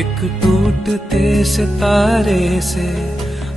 एक टूटते सितारे से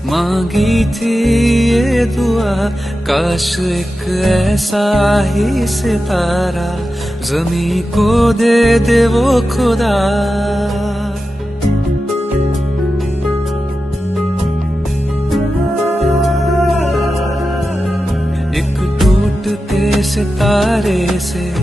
मांगी थी ये दुआ, काश एक ऐसा ही सितारा जमी को दे दे वो खुदा। एक टूटते सितारे से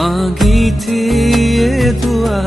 मांगी थी ये दुआ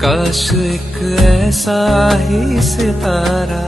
काश एक ऐसा ही सितारा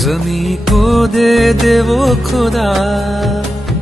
जमी को दे दे वो खुदा।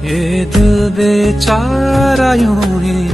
ये दिल बेचारा यूँ ही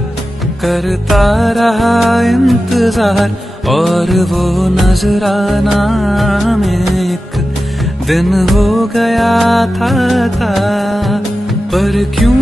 करता रहा इंतज़ार और वो नजराना में एक दिन हो गया था, था। पर क्यों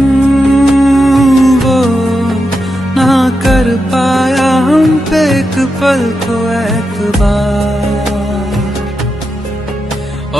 कर पाया हम पे एक पल को एतबार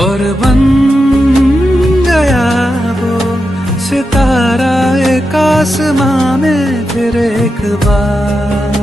और बन गया वो सितारा एक आसमां में फिर एक बार।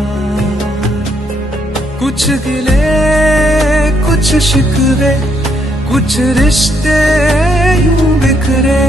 कुछ गिले, कुछ शिकवे, कुछ रिश्ते यूँ बिखरे,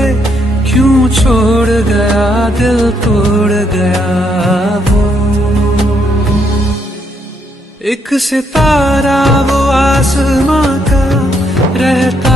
क्यों छोड़ गया, दिल तोड़ गया एक सितारा वो आसमां का रहता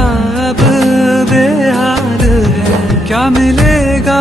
अब बेहाल है। क्या मिलेगा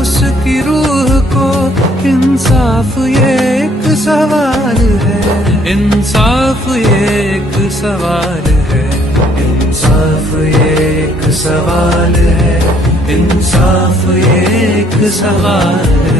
उसकी रूह को? इंसाफ ये एक सवाल है। इंसाफ ये एक सवाल है। इंसाफ ये एक सवाल है। इंसाफ ये एक सवाल है।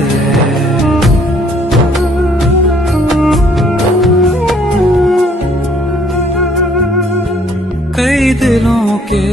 कई दिलों के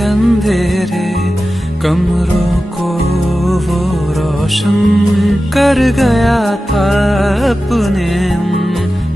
अंधेरे, कमरों को वो रोशन कर गया था अपने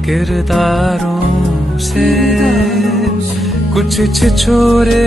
किरदारों से। कुछ छिछोरे,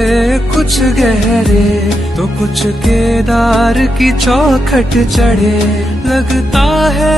कुछ गहरे तो कुछ केदार की चौखट चढ़े। लगता है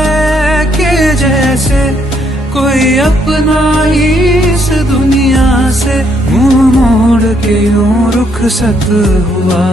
कोई अपना ही इस दुनिया से मुँह मोड़ के यूँ रुखसत हुआ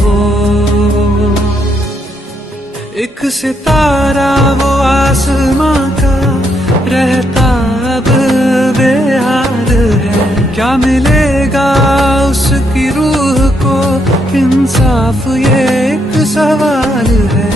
हो। एक सितारा वो आसमां का रहता अब बेहाल है। क्या मिलेगा उसकी रूह को? इंसाफ ये एक सवाल है।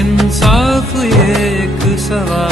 इंसाफ ये एक सवाल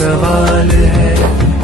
सवाल है।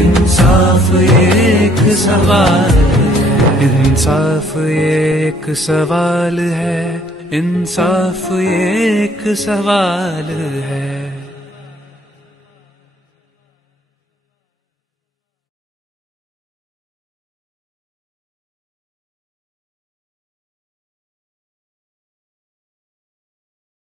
इंसाफ एक सवाल है। इंसाफ एक सवाल है। इंसाफ एक सवाल है।